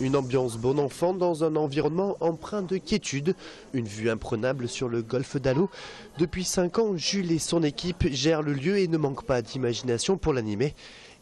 Une ambiance bon enfant dans un environnement empreint de quiétude, une vue imprenable sur le golfe d'Allo. Depuis 5 ans, Jules et son équipe gèrent le lieu et ne manquent pas d'imagination pour l'animer.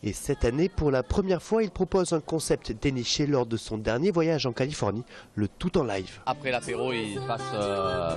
Et cette année, pour la première fois, il propose un concept déniché lors de son dernier voyage en Californie, le tout en live. Après l'apéro, il passe euh,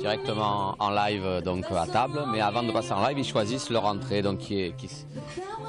directement en live donc à table, mais avant de passer en live, ils choisissent leur entrée, donc qui, qui,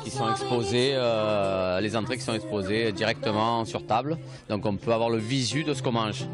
qui sont exposées, euh, les entrées qui sont exposées directement sur table, donc on peut avoir le visu de ce qu'on mange.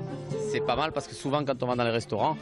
C'est pas mal parce que souvent quand on va dans les restaurants,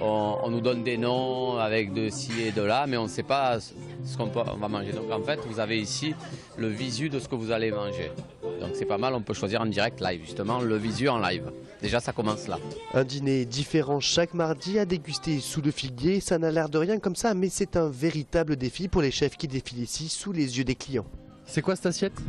on, on nous donne des noms avec de ci et de là, mais on ne sait pas ce qu'on va manger. Donc en fait, vous avez ici le visu de ce que vous allez manger. Donc c'est pas mal, on peut choisir en direct live, justement, le visu en live. Déjà ça commence là. Un dîner différent chaque mardi à déguster sous le figuier, ça n'a l'air de rien comme ça, mais c'est un véritable défi pour les chefs qui défilent ici sous les yeux des clients. C'est quoi cette assiette?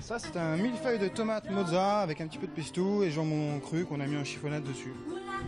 Ça, c'est un millefeuille de tomates mozza avec un petit peu de pesto et jambon cru qu'on a mis en chiffonnade dessus.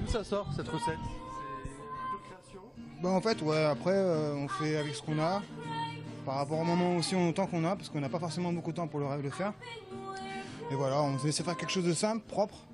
D'où ça sort cette recette? Bah, en fait, ouais, après, euh, on fait avec ce qu'on a. Par rapport au moment aussi, au temps qu'on a, parce qu'on n'a pas forcément beaucoup de temps pour le, le faire. Et voilà, on essaie de faire quelque chose de simple, propre,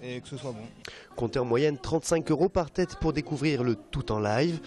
et que ce soit bon. Comptez en moyenne 35 euros par tête pour découvrir le tout en live,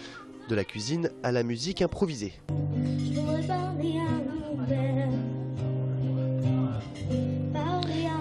de la cuisine à la musique improvisée.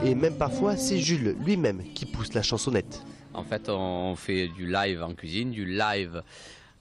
Et même parfois, c'est Jules lui-même qui pousse la chansonnette. En fait, on fait du live en cuisine, du live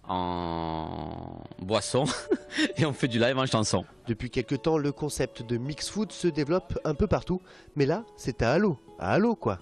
en boisson et on fait du live en chanson. Depuis quelque temps, le concept de mix food se développe un peu partout, mais là, c'est à Halo, à Halo quoi.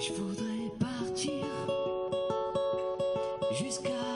Je voudrais partir jusqu'à